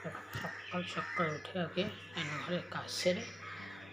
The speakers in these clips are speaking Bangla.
সকাল সকাল উঠে আগে রান্নাঘরের কাজ সেরে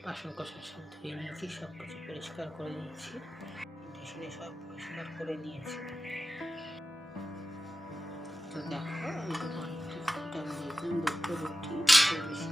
বাসন কোসন সব ধুয়ে নিয়েছি, সব কিছু পরিষ্কার করে নিয়েছি। শুনে সব পরিষ্কার করে নিয়েছি। তো দেখো দিয়েছিলাম দুটো রুটি বেশি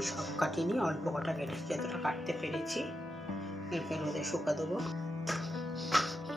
কেটেছি সব কাটিনি অল্প কটা কেটেছি যতটা কাটতে পেরেছি এরপর রোদে শুকা দেবো।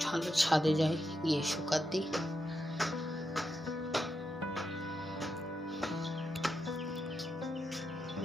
চলো ছাদে যাই, গিয়ে দিই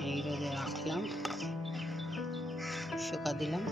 এই রোদে রাখলাম, শুকা দিলাম।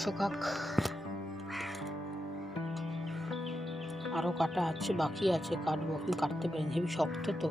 শুকাক। আরও কাটা আছে, বাকি আছে, কাটবো। কাটতে পারিনি হেবি শক্ত তো।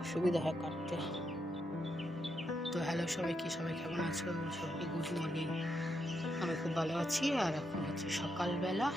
অসুবিধা হয় কাটতে। তো হ্যালো সবাই সবাইকে, সবাই কেমন আছো? সবাই গুড মর্নিং আমি খুব ভালো আছি আর এখন হচ্ছে সকালবেলা।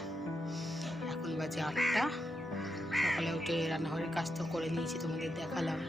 এখন বাজে আটটা। সকালে উঠে রান্নাঘরের কাজ তো করে নিয়েছি, তোমাদের দেখালাম।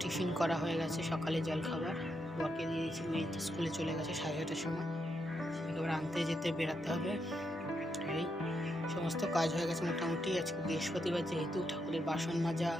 টিফিন করা হয়ে গেছে সকালে জল খাবার দিয়ে দিয়েছি, মেয়ে স্কুলে চলে গেছে সাড়ে ছটার সময়। এবার আনতে যেতে বেরাতে হবে। এই সমস্ত কাজ হয়ে গেছে মোটামুটি। আজকে বৃহস্পতিবার যেহেতু ঠাকুরের বাসন মাজা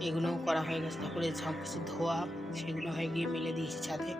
এগুলোও করা হয়ে গেছে। তারপরে সব কিছু ধোয়া, সেগুলো হয়ে গিয়ে মেলে দিয়েছি ছাদে।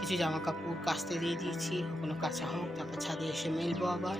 কিছু জামা কাপড় কাচতে দিয়ে দিয়েছি, কোনো কাঁচা হোক, তারপর ছাদে এসে মেলবো আবার।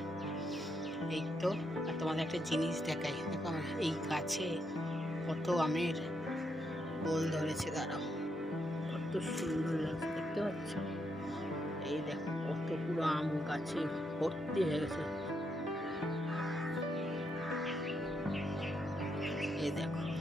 এই তো। আর তোমাদের একটা জিনিস দেখাই। দেখো আমার এই গাছে কত আমের বোল ধরেছে, দাঁড়াও। কত সুন্দর লাগছে, দেখতে পাচ্ছ? এই দেখো, কত পুরো আম গাছে ভর্তি হয়ে গেছে। এই দেখো।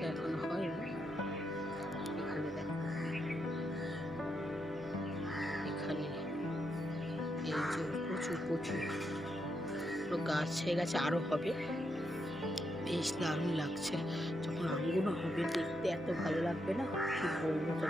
এই এখন হয়। এখানে দেখো। এখানে এই যে প্রচুর প্রচুর পুরো গাছ হয়ে গেছে আরও হবে। বেশ দারুণ লাগছে। যখন আমগুলো হবে, দেখতে এত ভালো লাগবে না? কি বলব তো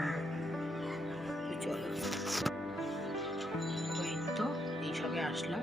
চলো। এই তো, এই সবে আসলাম।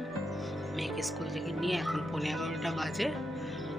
মেয়েকে স্কুল থেকে নিয়ে এখন পনেরো এগারোটা বাজে।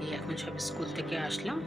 এই এখন সব স্কুল থেকে আসলাম।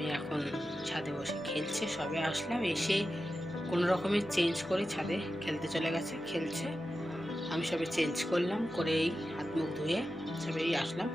মেয়ে এখন ছাদে বসে খেলছে, সবে আসলাম, এসে কোনো রকমের চেঞ্জ করে ছাদে খেলতে চলে গেছে, খেলছে। আমি সবে চেঞ্জ করলাম, করে এই হাত মুখ ধুয়ে সবে আসলাম।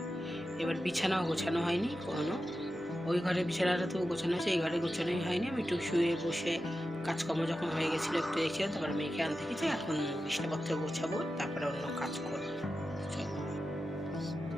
এবার বিছানাও গোছানো হয়নি কোনো। ওই ঘরে বিছানাটা তো গোছানো হয়েছে, এই ঘরে গোছানোই হয়নি। আমি একটু শুয়ে বসে কাজকর্ম যখন হয়ে গেছিল একটু দেখছিলাম তারপরে মেয়েকে আনতে গেছে, এখন বিছানাপত্র গোছাবো, তারপরে অন্য কাজ করব।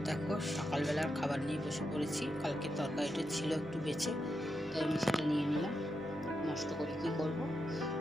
দেখো, সকালবেলার খাবার নিয়ে বসে পড়েছি, কালকে তরকারিটা ছিল একটু বেঁচে, তাই আমি সেটা নিয়ে নিলাম। নষ্ট করে কী করব?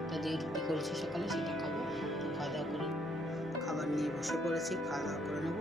তা দিয়ে রুটি করেছি সকালে, সেটা খাব। তো খাওয়া দাওয়া করে খাবার নিয়ে বসে পড়েছি, খাওয়া দাওয়া করে নেব।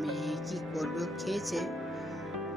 মেয়ে কী করবে? খেয়েছে।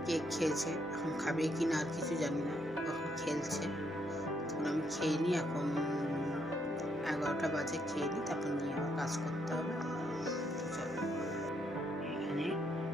কেক খেয়েছে? এখন খাবে কি না, আর কিছু জানি না। এখন খেলছে। তখন আমি খেয়ে নিই, এখন এগারোটা বাজে, খেয়ে নিই, তারপর নিয়ে আবার কাজ করতে হবে।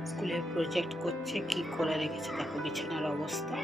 স্কুলের প্রজেক্ট করছে, কি করে রেখেছে দেখো বিছানার অবস্থা।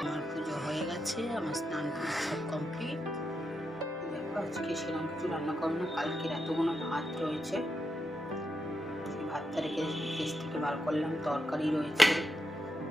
আমার পুজো হয়ে গেছে, আমার স্নান সব কমপ্লিট দেখো আজকে সেরকম কিছু রান্না করব না কালকের এতগুলো ভাত রয়েছে। ভাতটা রেখে ফ্রিজ থেকে বার করলাম, তরকারি রয়েছে,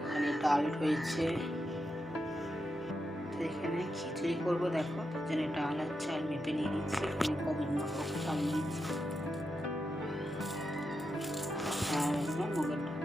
এখানে ডাল রয়েছে। এখানে খিচুড়ি করব, দেখো, তার জন্য ডাল আর চাল মেপে নিয়ে নিচ্ছি, এখানে গোবিন্দ ভোগ চাল নিয়েছি আর এখানে মুগের ডাল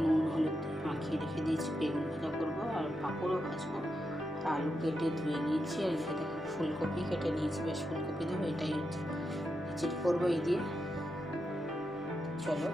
নুন হলুদ মাখিয়ে রেখে দিয়েছি বেগুন ভাজা করব আর পাঁপড়ও ভাজবো আলু কেটে ধুয়ে নিয়েছি আর এখানে ফুলকপি কেটে নিয়েছি বেশ ফুলকপি দেবো এটাই হচ্ছে খিচুড়ি করব এই দিয়ে চলো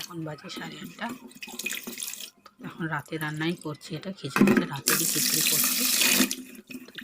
এখন বাজে সাড়ে আটটা। এখন রাতে রান্নাই করছি। এটা খিচুড়িতে রাতেরই খিচুড়ি করছি।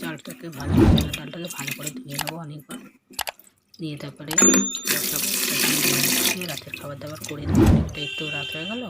তো চালটাকে ভালো করে ডালটাকে ভালো করে ধুয়ে নেব অনেকবার নিয়ে তারপরে রাতের খাবার দাবার করে নেব অনেকটা একটু রাত হয়ে গেল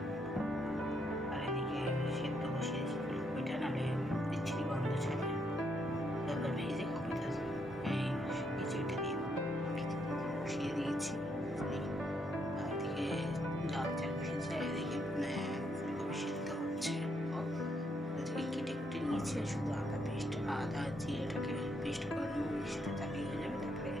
পেস্ট করে নেব মিক্সিতে হয়ে যাবে তারপরে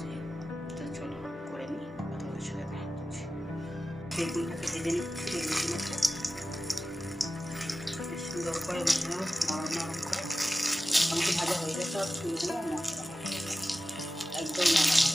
যে তো চলো করে নিই তোমাদের সাথে দেখা হচ্ছে বেগুনটাকে ভেজে নিচ্ছি বেগুনগুলোকে সুন্দর করে নরম নরম করে আমাকে ভাজা হয়ে গেছে আর আর মশলা একদম নরম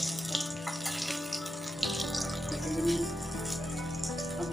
নিই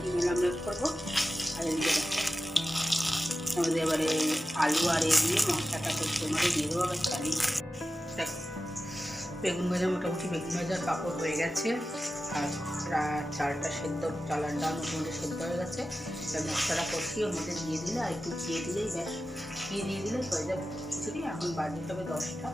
ডিমের আমলেট করব আর এদিকে আমাদের এবারে আলু আর এ মশলাটা করতে মধ্যে দিয়ে দেবো আবার চালি বেগুন ভাজা মোটামুটি বেগুন ভাজার কাপড় হয়ে গেছে, আর চালটা সেদ্ধ চালার ডাল মোটামুটি সেদ্ধ হয়ে গেছে। এবার মশলাটা কষিয়ে ওর মধ্যে দিয়ে দিলে, আর একটু দিয়ে দিলেই ব্যাস। দিয়ে দিয়ে দিলে হয়ে যাবে খিচুড়ি, এখন বাজে হবে দশটা।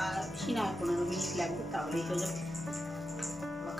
আর বেশি না, পনেরো মিনিট লাগবে, তাহলেই হয়ে যাবে।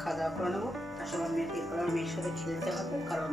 খাওয়া দাওয়া করে নেব। তার সঙ্গে মেয়ে এরপর আমার মেয়ের সাথে খেলতে হবে, কারণ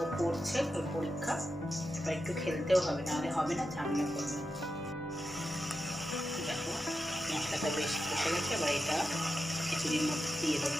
ও পড়ছে ওর পরীক্ষা এবার একটু খেলতেও হবে, নাহলে হবে না, ঝামেলা করবে। দেখো মশলাটা বেশ কষে গেছে, এবার এটা কিছুদিন মধ্যে দিয়ে দেবো।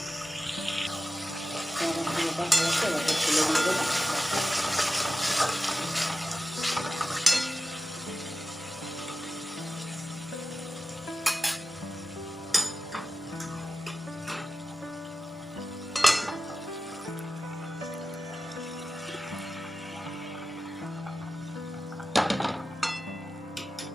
হয়ে গেছে এবার দিয়ে দেবো।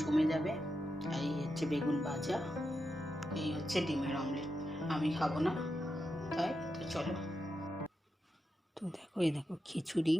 জমে যাবে। আর এই হচ্ছে বেগুন ভাজা, এই হচ্ছে ডিমের অমলেট। আমি খাব না, তাই তো চলো। তো দেখো, এই দেখো, খিচুড়ি,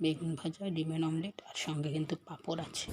বেগুন ভাজা, ডিমের অমলেট, আর সঙ্গে কিন্তু পাঁপড় আছে।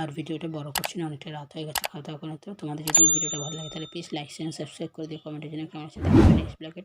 আর ভিডিওটা বড় করছি না, অনেকটা রাত হয়ে গেছে খাওয়া দাওয়া করে তো। তোমাদের যদি ভিডিওটা ভালো লাগে, তাহলে প্লিজ লাইক শেয়ার সাবস্ক্রাইব করে দিও। কমেন্টে জন্য কেমন আছে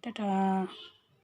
টাটা!